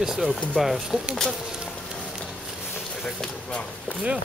Eerste openbare stopcontact. Ja.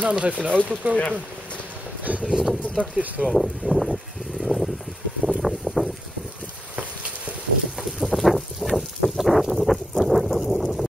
Nou, nog even een auto kopen. Ja. stopcontact is er al.